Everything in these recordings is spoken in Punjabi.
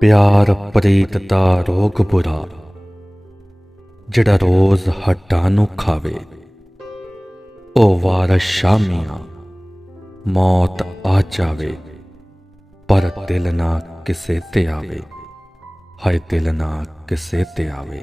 ਪਿਆਰ ਪ੍ਰੀਤ ਦਾ ਰੋਗ ਬੁਰਾ, ਜਿਹੜਾ ਰੋਜ਼ ਹੱਡਾਂ ਨੂੰ ਖਾਵੇ। ਉਹ ਵਾਰ ਸ਼ਾਮੀਆਂ ਮੌਤ ਆ ਜਾਵੇ, ਪਰ ਦਿਲ ਨਾ ਕਿਸੇ ਤੇ ਆਵੇ। ਹਾਏ ਦਿਲ ਨਾ ਕਿਸੇ ਤੇ ਆਵੇ।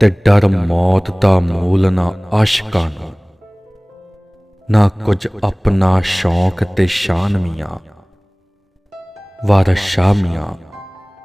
ਤੇ ਡਰ ਮੌਤ ਦਾ ਮੂਲ ਨਾ ਆਸ਼ਕਾਂ ਨੂੰ, ਨਾ ਕੁਝ ਆਪਣਾ ਸ਼ੌਕ ਤੇ ਸ਼ਾਨ ਮੀਆਂ। ਵਾਰ ਸ਼ਾਮੀਆਂ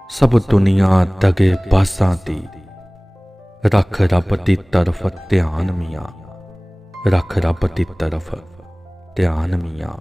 ਸਭ ਦੁਨੀਆ ਦਗੇ ਬਾਸਾਂ ਦੀ। ਰੱਖ ਰੱਬ ਦੀ ਤਰਫ ਧਿਆਨ ਮੀਆਂ, ਰੱਖ ਰੱਬ ਦੀ ਤਰਫ ਧਿਆਨ ਮੀਆਂ।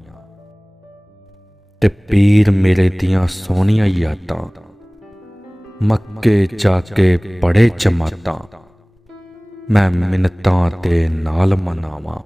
ਤੇ ਪੀਰ ਮੇਰੇ ਦੀਆਂ ਸੋਹਣੀਆਂ ਯਾਦਾਂ, ਮੱਕੇ ਜਾ ਕੇ ਪੜੇ ਜਮਾਤਾਂ, ਮੈਂ ਮਿੰਨਤਾਂ ਦੇ ਨਾਲ ਮਨਾਵਾਂ।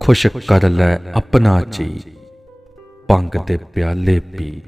ਖੁਸ਼ ਕਰ ਲੈ ਆਪਣਾ ਜੀ। ਪੰਗ ਦੇ ਪਿਆਲੇ ਪੀ।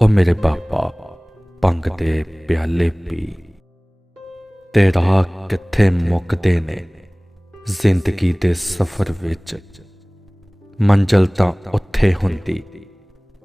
ਉਹ ਮੇਰੇ ਬਾਬਾ, ਪੰਗ ਦੇ ਪਿਆਲੇ ਪੀ। ਤੇ ਰਾਹ ਕਿੱਥੇ ਮੁੱਕਦੇ ਨੇ? ਜ਼ਿੰਦਗੀ ਦੇ ਸਫ਼ਰ ਵਿੱਚ। ਮੰਜ਼ਲ ਤਾਂ ਉੱਥੇ ਹੁੰਦੀ,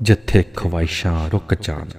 ਜਿੱਥੇ ਖਵਾਇਸ਼ਾਂ ਰੁਕ ਜਾਣ।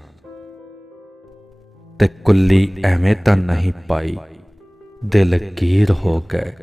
ਤੇ ਕੁੱਲੀ ਐਵੇਂ ਤਾਂ ਨਹੀਂ ਪਾਈ। ਦਿਲ ਗੀਰ ਹੋ ਗਏ।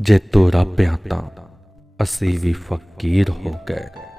ਜੇ ਤੂੰ ਰੱਬਿਆਂ ਤਾਂ ਅਸੀਂ ਵੀ ਫਕੀਰ ਹੋ ਗਏ।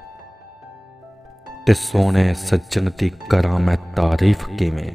ਤੇ ਸੋਹਣੇ ਸੱਜਣ ਦੀ ਕਰਾਂ ਮੈਂ ਤਾਰੀਫ ਕਿਵੇਂ?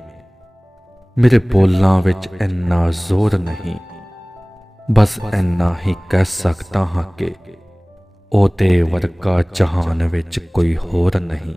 ਮੇਰੇ ਬੋਲਾਂ ਵਿੱਚ ਇੰਨਾ ਜ਼ੋਰ ਨਹੀਂ। ਬਸ ਇੰਨਾ ਹੀ ਕਹਿ ਸਕਦਾ ਹਾਂ ਕਿ ਉਹਦੇ ਵਰਗਾ ਜਹਾਨ ਵਿੱਚ ਕੋਈ ਹੋਰ ਨਹੀਂ।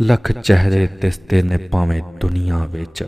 ਲੱਖ ਚਿਹਰੇ ਦਿਸਦੇ ਨੇ ਭਾਵੇਂ ਦੁਨੀਆ ਵਿੱਚ,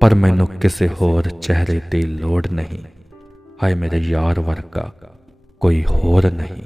ਪਰ ਮੈਨੂੰ ਕਿਸੇ ਹੋਰ ਚਿਹਰੇ ਦੀ ਲੋੜ ਨਹੀਂ। ਹਾਏ ਮੇਰੇ ਯਾਰ ਵਰਗਾ, ਕੋਈ ਹੋਰ ਨਹੀਂ।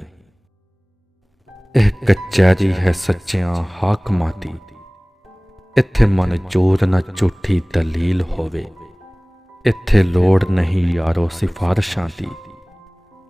ਇਹ ਕਚਹਿਰੀ ਹੈ ਸੱਚਿਆਂ ਹਾਕਮਾਂ ਦੀ। ਇੱਥੇ ਮਨਜ਼ੂਰ ਨਾ ਝੂਠੀ ਦਲੀਲ ਹੋਵੇ। ਇੱਥੇ ਲੋੜ ਨਹੀਂ ਯਾਰੋ ਸਿਫਾਰਸ਼ਾਂ ਦੀ।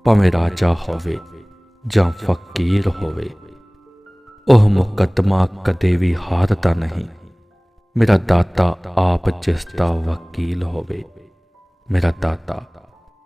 ਭਾਵੇਂ ਰਾਜਾ ਹੋਵੇ ਜਾਂ ਫਕੀਰ ਹੋਵੇ। ਉਹ ਮੁਕੱਦਮਾ ਕਦੇ ਵੀ ਹਾਰਦਾ ਨਹੀਂ। ਮੇਰਾ ਦਾਤਾ ਆਪ ਜਿਸ ਦਾ ਵਕੀਲ ਹੋਵੇ। ਮੇਰਾ ਦਾਤਾ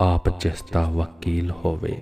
ਆਪ ਜਿਸ ਦਾ ਵਕੀਲ ਹੋਵੇ।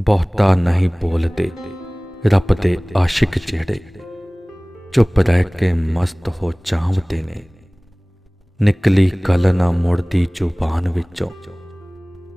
ਬਹੁਤਾ ਨਹੀਂ ਬੋਲਦੇ। ਰੱਬ ਦੇ ਆਸ਼ਿਕ ਜਿਹੜੇ ਚੁੱਪ ਰਹਿ ਕੇ ਮਸਤ ਹੋ ਚਾਹਵਦੇ ਨੇ। ਨਿਕਲੀ ਗੱਲ ਨਾ ਮੁੜਦੀ ਜ਼ੁਬਾਨ ਵਿੱਚੋਂ,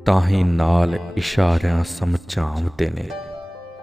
ਤਾਂ ਹੀ ਨਾਲ ਇਸ਼ਾਰਿਆਂ ਸਮਝਾਵਦੇ ਨੇ।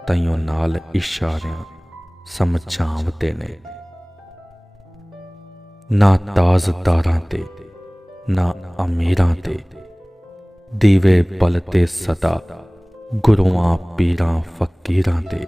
ਤਾਈਓ ਨਾਲ ਇਸ਼ਾਰਿਆਂ ਸਮਝਾਵਦੇ ਨੇ। ਨਾ ਤਾਜ਼ਦਾਰਾਂ ਤੇ, ਨਾ ਅਮੀਰਾਂ ਤੇ, ਦੀਵੇ ਬਲਤੇ ਸਦਾ। ਗੁਰੂਆਂ, ਪੀਰਾਂ, ਫਕੀਰਾਂ ਦੇ।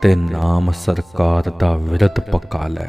ਤੇ ਨਾਮ ਸਰਕਾਰ ਦਾ ਵਿਰਤ ਪਕਾ ਲੈ।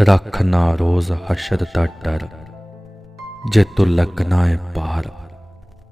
ਰੱਖ ਨਾ ਰੋਜ਼ ਹਸ਼ਰ ਦਾ ਡਰ। ਜੇ ਤੂੰ ਲੱਗਣਾ ਹੈ ਪਾਰ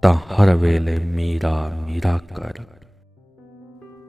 ਤਾਂ ਹਰ ਵੇਲੇ ਮੀਰਾ ਮੀਰਾ ਕਰ।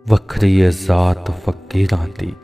ਵੱਖਰੀ ਹੈ ਜ਼ਾਤ ਫਕੀਰਾਂ ਦੀ,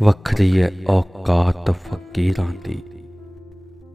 ਵੱਖਰੀ ਹੈ ਔਕਾਤ ਫਕੀਰਾਂ ਦੀ।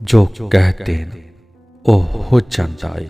ਜੋ ਕਹਤੇ ਨੇ ਉਹ ਹੋ ਜਾਂਦਾ ਏ।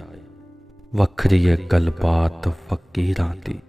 ਵੱਖਰੀ ਹੈ ਗੱਲਬਾਤ ਫਕੀਰਾਂ ਦੀ।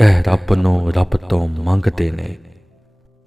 ਇਹ ਰੱਬ ਨੂੰ ਰੱਬ ਤੋਂ ਮੰਗਦੇ ਨੇ,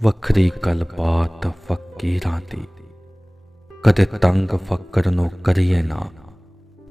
ਵੱਖਰੀ ਗੱਲਬਾਤ ਫਕੀਰਾਂ ਦੀ। ਕਦੇ ਤੰਗ ਫਕਰ ਨੂੰ ਕਰੀਏ ਨਾ,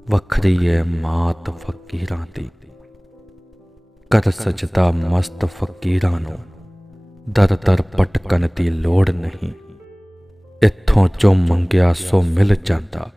ਵੱਖਰੀ ਹੈ ਮਾਤ ਫਕੀਰਾਂ ਦੀ। ਕਰ ਸਜਦਾ ਮਸਤ ਫਕੀਰਾਂ ਨੂੰ, ਦਰ ਦਰ ਪਟਕਣ ਦੀ ਲੋੜ ਨਹੀਂ। ਇੱਥੋਂ ਜੋ ਮੰਗਿਆ ਸੋ ਮਿਲ ਜਾਂਦਾ।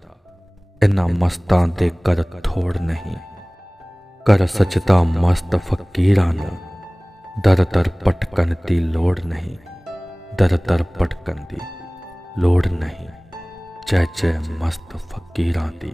ਇਨਾਂ ਮਸਤਾਂ ਦੇ ਕਰ ਥੋੜ ਨਹੀਂ। ਕਰ ਸਜਦਾ ਮਸਤ ਫਕੀਰਾਂ ਨੂੰ ਦਰ ਦਰ ਪਟਕਣ ਦੀ ਲੋੜ ਨਹੀਂ। ਦਰ ਦਰ ਪਟਕਣ ਦੀ ਲੋੜ ਨਹੀਂ। ਜੈ ਜੈ ਮਸਤ ਫਕੀਰਾਂ ਦੀ।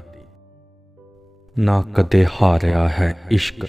ਨਾ ਕਦੇ ਹਾਰਿਆ ਹੈ ਇਸ਼ਕ,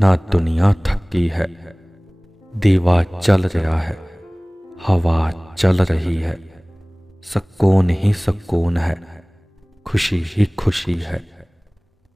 ਨਾ ਦੁਨੀਆ ਥੱਕੀ ਹੈ। ਦੀਵਾ ਚੱਲ ਰਿਹਾ ਹੈ, ਹਵਾ ਚੱਲ ਰਹੀ ਹੈ, ਸਕੂਨ ਹੀ ਸਕੂਨ ਹੈ। ਖੁਸ਼ੀ ਹੀ ਖੁਸ਼ੀ ਹੈ।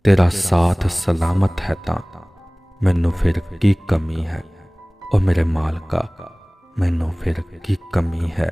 ਤੇਰਾ ਸਾਥ ਸਲਾਮਤ ਹੈ ਤਾਂ ਮੈਨੂੰ ਫਿਰ ਕੀ ਕਮੀ ਹੈ? ਉਹ ਮੇਰੇ ਮਾਲਕਾ, ਮੈਨੂੰ ਫਿਰ ਕੀ ਕਮੀ ਹੈ?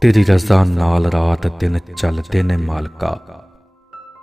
ਤੇਰੀ ਰਜ਼ਾ ਨਾਲ ਰਾਤ ਦਿਨ ਚੱਲਦੇ ਨੇ ਮਾਲਕਾ।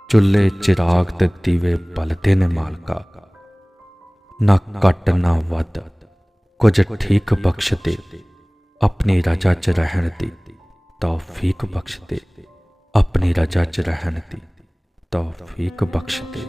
ਚੁੱਲ੍ਹੇ, ਚਿਰਾਗ ਤੇ ਦੀਵੇ ਬਲਦੇ ਨੇ ਮਾਲਕਾ। ਨਾ ਘਟ, ਨਾ ਵੱਧ, ਕੁਝ ਠੀਕ ਬਖਸ਼ ਦੇ। ਆਪਣੀ ਰਜਾ 'ਚ ਰਹਿਣ ਦੀ ਤੌਫੀਕ ਬਖਸ਼ ਦੇ। ਆਪਣੀ ਰਜਾ 'ਚ ਰਹਿਣ ਦੀ ਤੌਫੀਕ ਬਖਸ਼ ਦੇ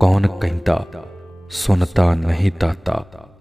ਕੌਣ ਕਹਿੰਦਾ ਸੁਣਦਾ ਨਹੀਂ ਦਾਤਾ।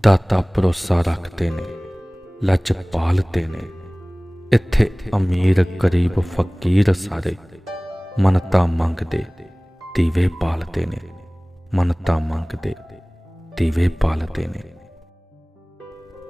ਦਾਤਾ ਭਰੋਸਾ ਰੱਖਦੇ ਨੇ, ਲੱਜ ਪਾਲਦੇ ਨੇ। ਇੱਥੇ ਅਮੀਰ, ਗਰੀਬ, ਫਕੀਰ ਸਾਰੇ ਮਨਤਾ ਮੰਗਦੇ, ਦੀਵੇ ਪਾਲਦੇ ਨੇ। ਮਨਤਾ ਮੰਗਦੇ, ਦੀਵੇ ਪਾਲਦੇ ਨੇ।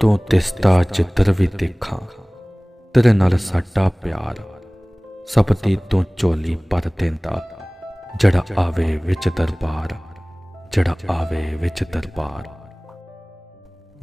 ਤੂੰ ਦਿਸਦਾ ਜਿੱਧਰ ਵੀ ਦੇਖਾਂ ਤੇਰੇ ਨਾਲ ਸਾਡਾ ਪਿਆਰ ਸਭ ਤੋਂ ਝੋਲੀ ਭਰ ਦਿੰਦਾ, ਜਿਹੜਾ ਆਵੇ ਵਿੱਚ ਦਰਬਾਰ, ਜਿਹੜਾ ਆਵੇ ਵਿੱਚ ਦਰਬਾਰ।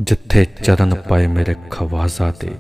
ਜਿੱਥੇ ਚਰਨ ਪਏ ਮੇਰੇ ਖਵਾਜ਼ਾ ਦੇ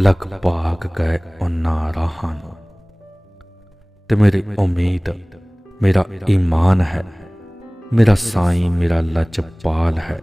ਲਗ ਭਾਗ ਗਏ ਉਹਨਾਂ ਰਾਹਾਂ ਨੂੰ। ਤੇ ਮੇਰੀ ਉਮੀਦ, ਮੇਰਾ ਈਮਾਨ ਹੈ, ਮੇਰਾ ਸਾਈਂ, ਮੇਰਾ ਲਜਪਾਲ ਹੈ।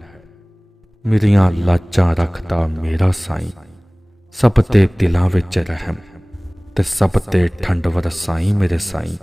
ਮੇਰੀਆਂ ਲਾਚਾਂ ਰੱਖਦਾ ਮੇਰਾ ਸਾਈਂ। ਸਭ ਤੇ ਦਿਲਾਂ ਵਿੱਚ ਰਹਿਮ ਤੇ ਸਭ ਤੇ ਠੰਡ ਵਰਸਾਈ ਮੇਰੇ ਸਾਈਂ।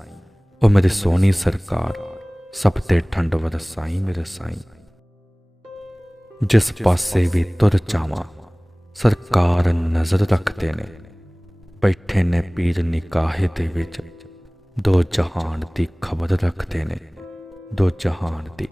ਉਹ ਮੇਰੀ ਸੋਹਣੀ ਸਰਕਾਰ, ਸਭ ਤੇ ਠੰਡ ਵਰਸਾਈ ਮੇਰੇ ਸਾਈਂ। ਜਿਸ ਪਾਸੇ ਵੀ ਤੁਰ ਜਾਵਾਂ, ਸਰਕਾਰ ਨਜ਼ਰ ਰੱਖਦੇ ਨੇ। ਬੈਠੇ ਨੇ ਪੀਰ ਨਿਕਾਹੇ ਦੇ ਵਿੱਚ, ਦੋ ਜਹਾਨ ਦੀ ਖਬਰ ਰੱਖਦੇ ਨੇ। ਦੋ ਜਹਾਨ ਦੀ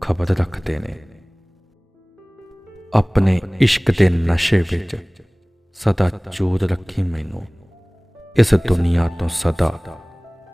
ਖਬਰ ਰੱਖਦੇ ਨੇ। ਆਪਣੇ ਇਸ਼ਕ ਦੇ ਨਸ਼ੇ ਵਿੱਚ ਸਦਾ ਚੂਰ ਰੱਖੀ ਮੈਨੂੰ। ਇਸ ਦੁਨੀਆ ਤੋਂ ਸਦਾ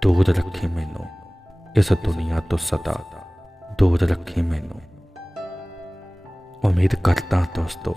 ਦੂਰ ਰੱਖੀ ਮੈਨੂੰ। ਇਸ ਦੁਨੀਆ ਤੋਂ ਸਦਾ ਦੂਰ ਰੱਖੀ ਮੈਨੂੰ। ਉਮੀਦ ਕਰਦਾ ਦੋਸਤੋ,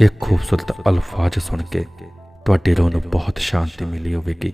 ਇਹ ਖੂਬਸੂਰਤ ਅਲਫਾਜ਼ ਸੁਣ ਕੇ ਤੁਹਾਡੀ ਰੋਹ ਨੂੰ ਬਹੁਤ ਸ਼ਾਂਤੀ ਮਿਲੀ ਹੋਵੇਗੀ।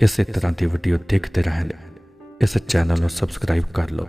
ਇਸੇ ਤਰ੍ਹਾਂ ਦੀ ਵੀਡੀਓ ਦੇਖਦੇ ਰਹਿਣ, ਇਸ ਚੈਨਲ ਨੂੰ ਸਬਸਕ੍ਰਾਈਬ ਕਰ ਲਓ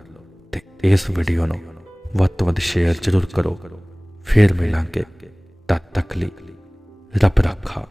ਤੇ ਇਸ ਵੀਡੀਓ ਨੂੰ ਵੱਧ ਤੋਂ ਵੱਧ ਸ਼ੇਅਰ ਜ਼ਰੂਰ ਕਰੋ। ਫੇਰ ਮਿਲਾਂਗੇ ਤਦ ਤੱਕ ਲਈ। ਰੱਬ ਰਾਖਾ